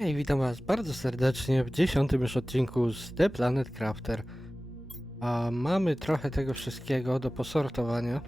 Hej, witam was bardzo serdecznie w dziesiątym już odcinku z The Planet Crafter. A mamy trochę tego wszystkiego do posortowania.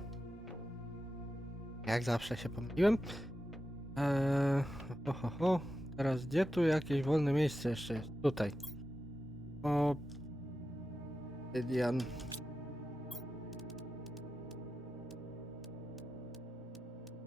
Jak zawsze się pomyliłem. Eee, ho, ho, ho. Teraz gdzie tu jakieś wolne miejsce jeszcze jest? Tutaj. O... Dydian.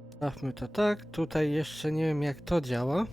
Stawmy to tak. Tutaj jeszcze nie wiem jak to działa.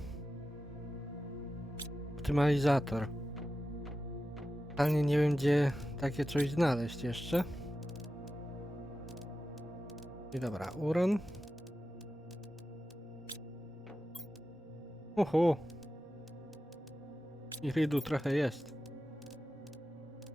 Optymalizator. Ale nie wiem gdzie takie coś znaleźć jeszcze. I dobra, uran. Uhu. Iridu trochę jest.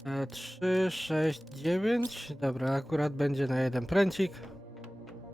E, 3, 6, 9. Dobra, akurat będzie na jeden pręcik.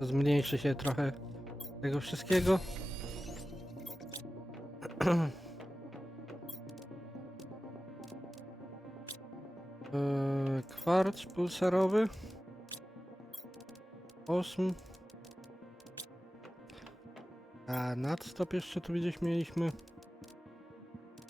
Zmniejszy się trochę tego wszystkiego. Eee, kwarc pulsarowy. Osm. A nadstop jeszcze tu gdzieś mieliśmy.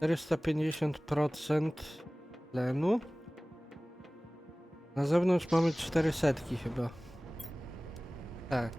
450% tlenu. Na zewnątrz mamy 400 chyba. Tak.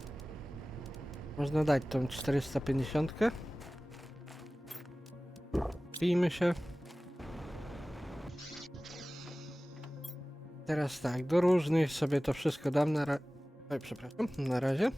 Można dać tą 450. Pijmy się. Teraz tak, do różnych sobie to wszystko dam na ra... Oj, przepraszam, na razie.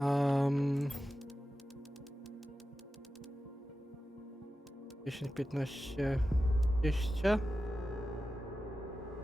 Um... 10, 15, 20.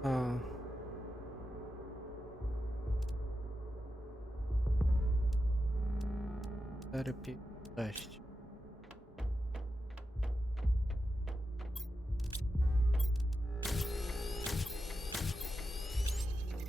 A. Cztery, pięć.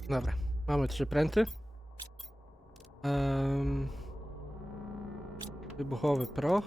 Dobra, mamy trzy pręty. Em, wybuchowy proch.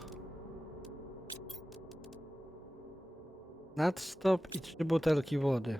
Nadstop i trzy butelki wody.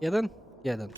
Jeden? Jeden.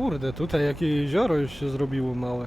Kurde, tutaj jakie jezioro już się zrobiło małe.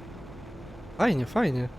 Fajnie, fajnie.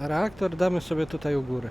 Reaktor damy sobie tutaj u góry.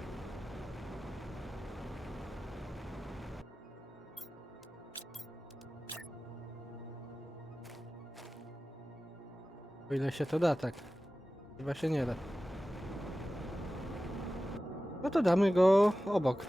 O ile się to da, tak. Chyba się nie da. No to damy go obok.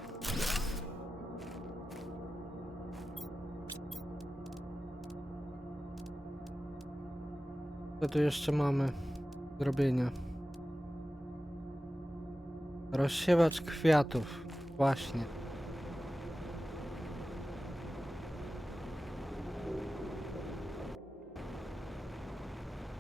Co tu jeszcze mamy zrobienia? Rozsiewacz kwiatów. Właśnie.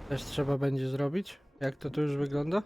Też trzeba będzie zrobić? Jak to tu już wygląda?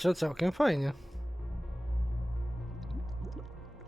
Co całkiem fajnie.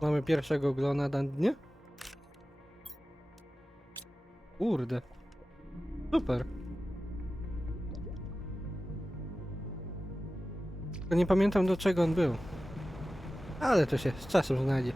Mamy pierwszego glona na dnie? Kurde. Super. Nie pamiętam do czego on był. Ale to się z czasem znajdzie.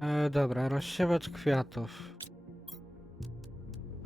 E, dobra, rozsiewacz kwiatów.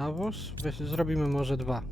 Nawóz? Weź, zrobimy może dwa.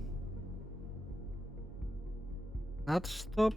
Nadstop.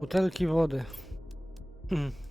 Butelki wody.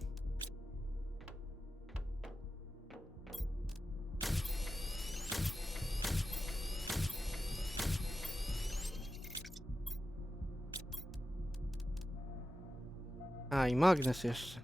A i magnes jeszcze.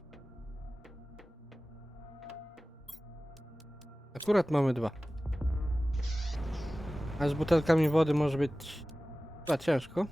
Akurat mamy dwa. A z butelkami wody może być chyba ciężko.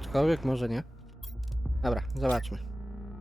Aczkolwiek może nie. Dobra, zobaczmy.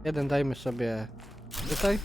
Jeden dajmy sobie tutaj.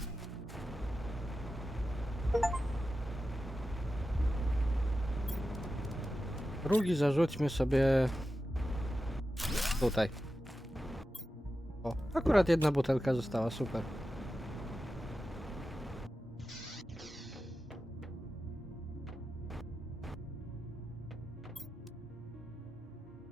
Drugi zarzućmy sobie tutaj. Akurat jedna butelka została, super.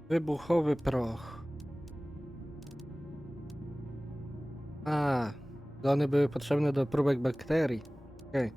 Wybuchowy proch. A, to one były potrzebne do próbek bakterii. Okej.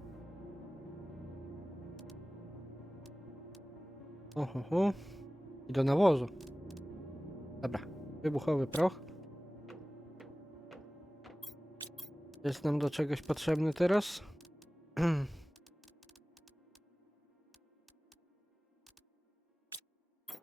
Oho, ho. I do nawozu. Dobra, wybuchowy proch. Jest nam do czegoś potrzebny teraz?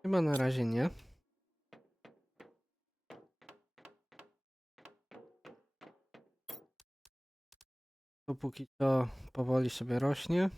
Chyba na razie nie. Dopóki to powoli sobie rośnie.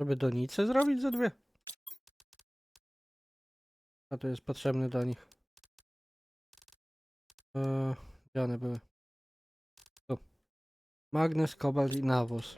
Żeby donice zrobić za dwie? A to jest potrzebny do nich. Eee, gdzie one były? Tu. Magnes, kobalt i nawóz.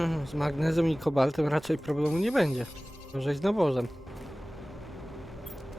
Z magnezem i kobaltem raczej problemu nie będzie. Gorzej z nawozem.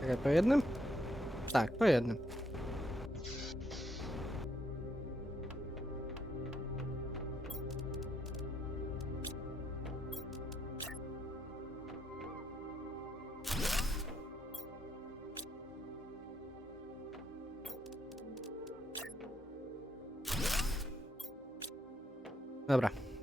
Czekaj, po jednym? Tak, po jednym.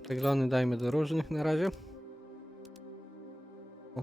Dobra, te glony dajmy do różnych na razie. O,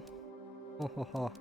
ho, ho, ho.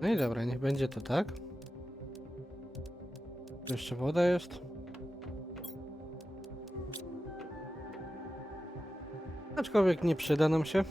No i dobra, niech będzie to tak. Tu jeszcze woda jest. Aczkolwiek nie przyda nam się.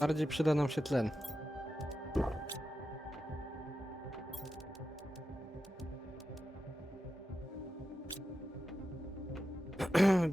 Bardziej przyda nam się tlen.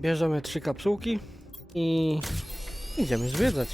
Bierzemy trzy kapsułki i idziemy zwiedzać.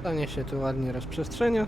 Stanie się tu ładnie rozprzestrzenia.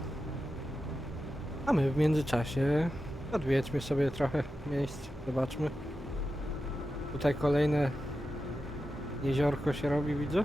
A my w międzyczasie odwiedźmy sobie trochę miejsc. Zobaczmy. Tutaj kolejne jeziorko się robi, widzę.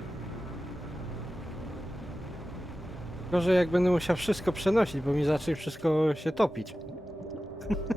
Gorzej jak będę musiał wszystko przenosić, bo mi zacznie wszystko się topić.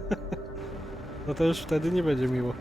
no to już wtedy nie będzie miło.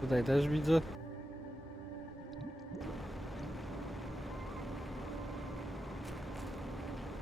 Tutaj też widzę.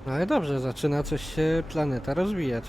No ale dobrze, zaczyna coś się planeta rozwijać.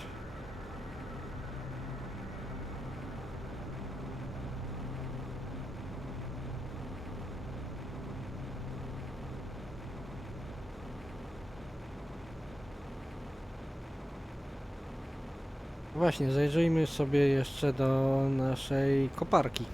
Właśnie, zajrzyjmy sobie jeszcze do naszej koparki.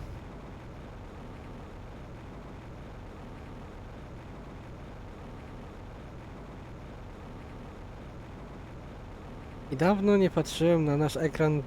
I dawno nie patrzyłem na nasz ekran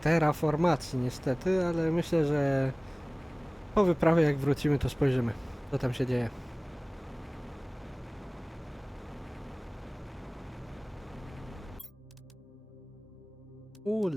terraformacji niestety, ale myślę, że po wyprawie jak wrócimy to spojrzymy, co tam się dzieje.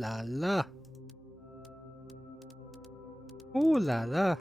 Ula la. Ula la.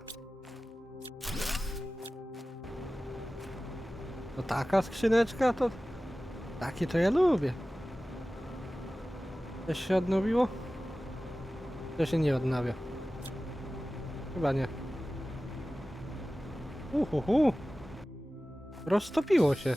To taka skrzyneczka, to takie to ja lubię. Też się odnowiło? To się nie odnawia. Chyba nie. Uhuhu. Roztopiło się.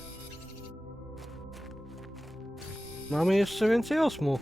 Mamy jeszcze więcej osmu.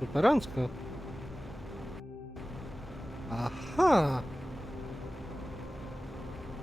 Superancko. Aha.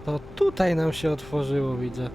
To tutaj nam się otworzyło, widzę.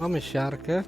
Mamy siarkę.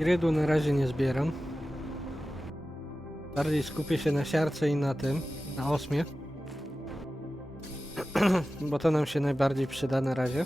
Irydu na razie nie zbieram. Bardziej skupię się na siarce i na tym, na osmie. Bo to nam się najbardziej przyda na razie.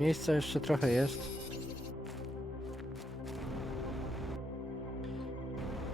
Miejsca jeszcze trochę jest.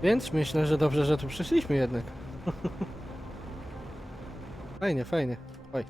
Więc myślę, że dobrze, że tu przyszliśmy jednak. fajnie, fajnie. Oj.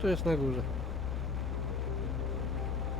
Tu jest na górze?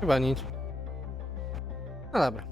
Chyba nic. No dobra.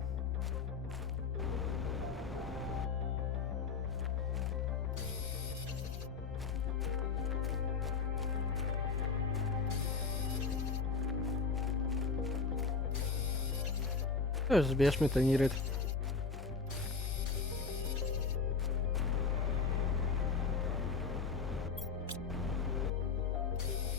Już zbierzmy ten iryt.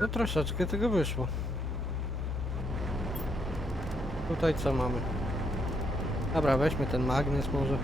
No troszeczkę tego wyszło. Tutaj co mamy? Dobra, weźmy ten magnes może.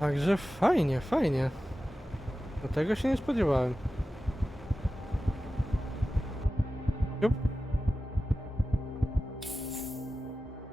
Także fajnie, fajnie. Do tego się nie spodziewałem.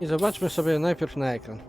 I zobaczmy sobie najpierw na ekran.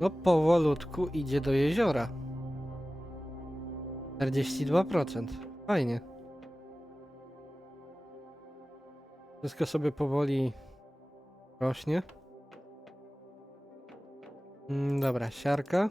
No powolutku idzie do jeziora. 42%. Fajnie. Wszystko sobie powoli rośnie. Mm, dobra, siarka.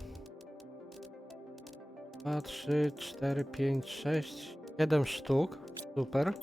2, 3, 4, 5, 6, 7 sztuk. Super.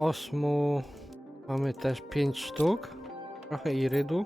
Osmu mamy też 5 sztuk. Trochę irydu.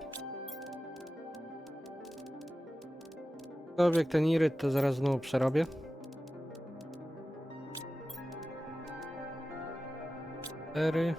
Aczkolwiek ten iryd to zaraz znowu przerobię. Cztery,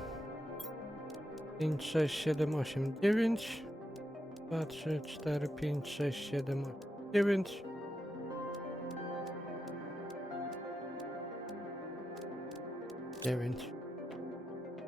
pięć, sześć, siedem, osiem, dziewięć. Dwa, trzy, cztery, pięć, sześć, siedem, osiem, dziewięć. Dziewięć.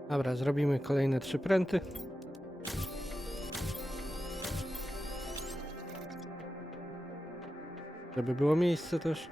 Dobra, zrobimy kolejne trzy pręty. Żeby było miejsce też.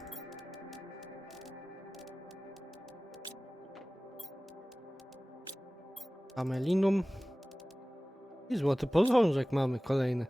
Amelinum. I złoty posążek mamy kolejny.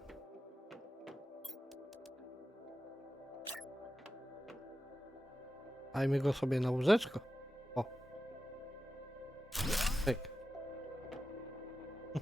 Dajmy go sobie na łóżeczko.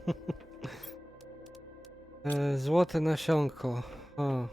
e, złote nasionko. O.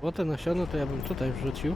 Złote nasiono to ja bym tutaj wrzucił.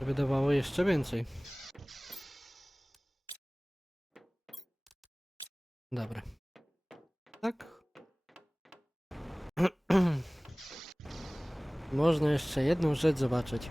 Żeby dawało jeszcze więcej. Dobra. Tak. Można jeszcze jedną rzecz zobaczyć.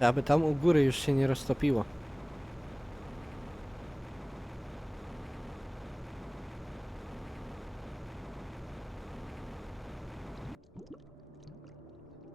Aby tam u góry już się nie roztopiło.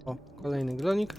O, kolejny glonik.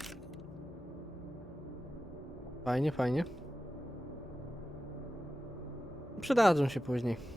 Fajnie, fajnie. Przydadzą się później.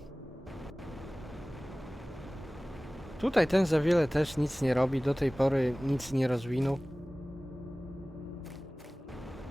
Tutaj ten za wiele też nic nie robi, do tej pory nic nie rozwinął.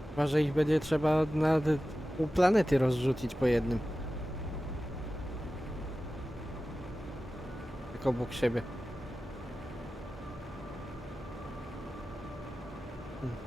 Chyba, że ich będzie trzeba na pół planety rozrzucić po jednym. Tak obok siebie. Hmm.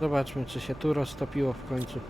Zobaczmy, czy się tu roztopiło w końcu.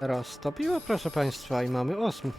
Roztopiło, proszę Państwa, i mamy osm.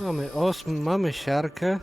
Mamy osm, mamy siarkę.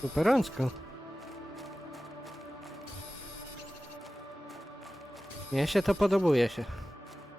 Superancko. Mnie się to podobuje się.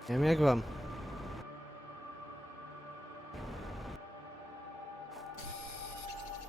Nie wiem jak wam.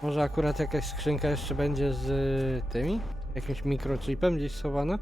Może akurat jakaś skrzynka jeszcze będzie z tymi? Jakimś mikrochipem gdzieś schowana?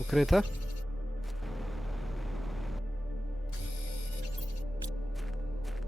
Ukryta?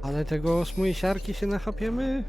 Ale tego osmu i siarki się nachapiemy?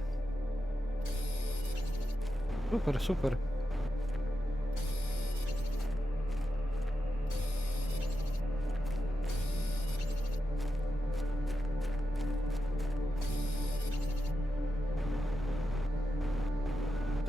Super, super.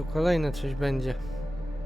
Tu kolejne coś będzie.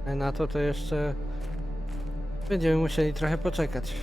Ale na to to jeszcze będziemy musieli trochę poczekać.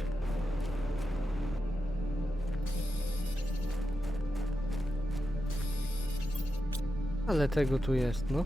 Ale tego tu jest, no.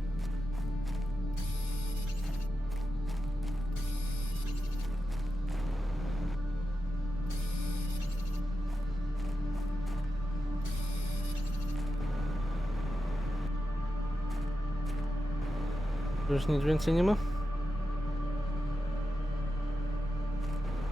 Już nic więcej nie ma?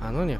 A no nie.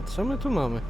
A co my tu mamy?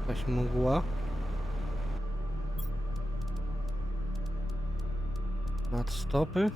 Jakaś mgła. Nad stopy.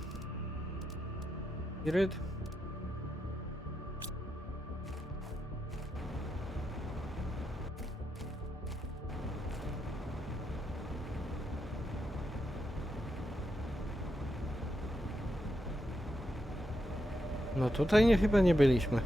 Tutaj nie chyba nie byliśmy.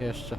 Jeszcze.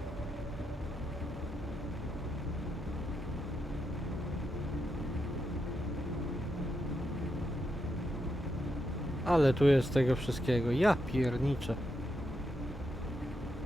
Ale tu jest tego wszystkiego. Ja pierniczę.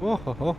Ohoho.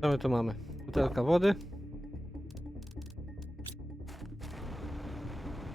Co my tu mamy? Butelka wody.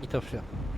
I to wszystko.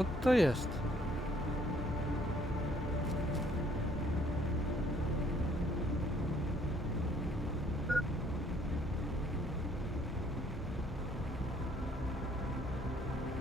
Co to jest?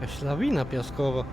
Jakaś lawina piaskowa.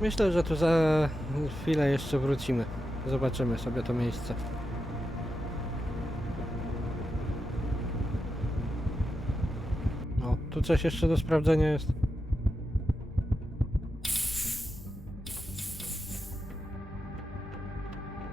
Myślę, że tu za chwilę jeszcze wrócimy. Zobaczymy sobie to miejsce. O, tu coś jeszcze do sprawdzenia jest.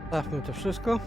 Stawmy to wszystko.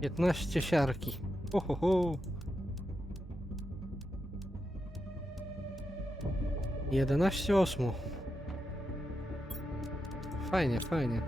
Piętnaście siarki. Ho, ho, ho. Jedenaście osmu. Fajnie, fajnie.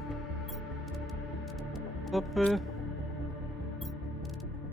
Topy.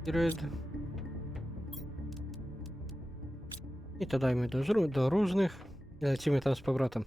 Gryd. I to dajmy do, do różnych. I lecimy tam z powrotem.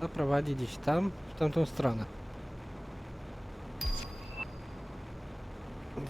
To prowadzi gdzieś tam, w tamtą stronę.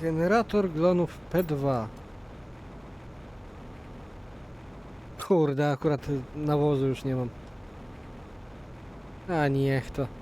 Generator glonów P2. Kurde, akurat nawozu już nie mam. A niech to.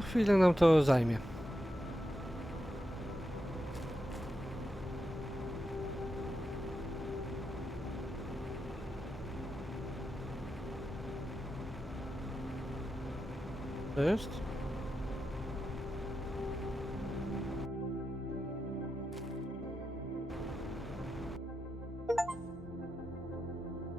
No chwilę nam to zajmie. To jest?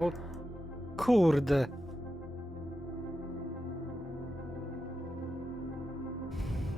O kurde.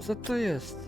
Co to jest?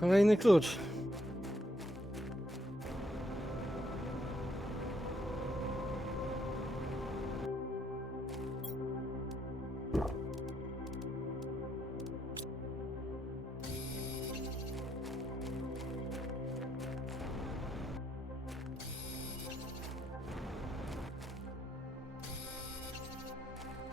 Kolejny klucz.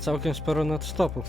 Całkiem sporo nadstopu.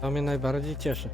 To mnie najbardziej cieszy.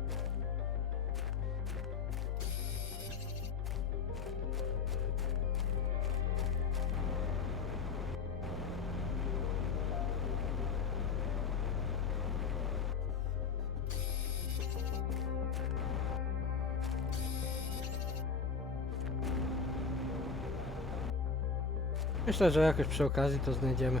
Myślę, że jakoś przy okazji to znajdziemy.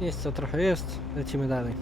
Miejsca trochę jest, lecimy dalej.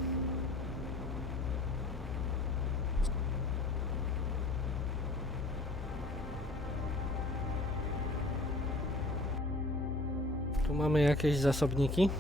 Tu mamy jakieś zasobniki.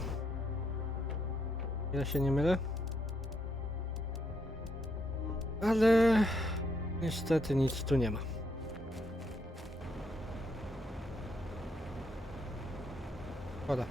Ja się nie mylę. Ale niestety nic tu nie ma. Szkoda.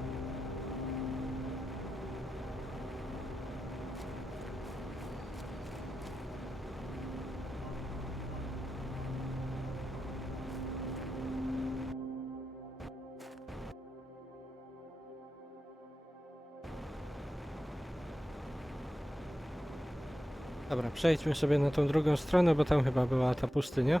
Dobra, przejdźmy sobie na tą drugą stronę, bo tam chyba była ta pustynia.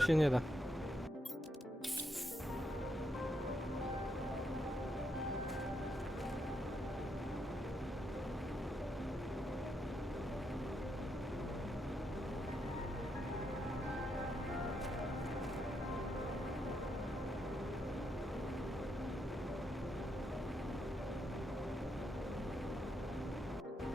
No Chyba, że się nie da.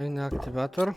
Kolejny aktywator.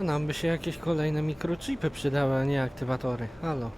Nam by się jakieś kolejne mikrochipy przydały, a nie aktywatory. Halo.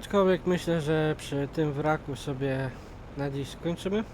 Aczkolwiek myślę, że przy tym wraku sobie na dziś skończymy.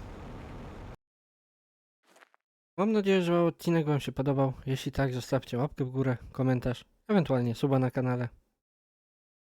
Mam nadzieję, że odcinek Wam się podobał. Jeśli tak, zostawcie łapkę w górę, komentarz, ewentualnie suba na kanale.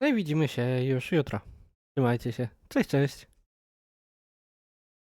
No i widzimy się już jutro. Trzymajcie się. Cześć, cześć.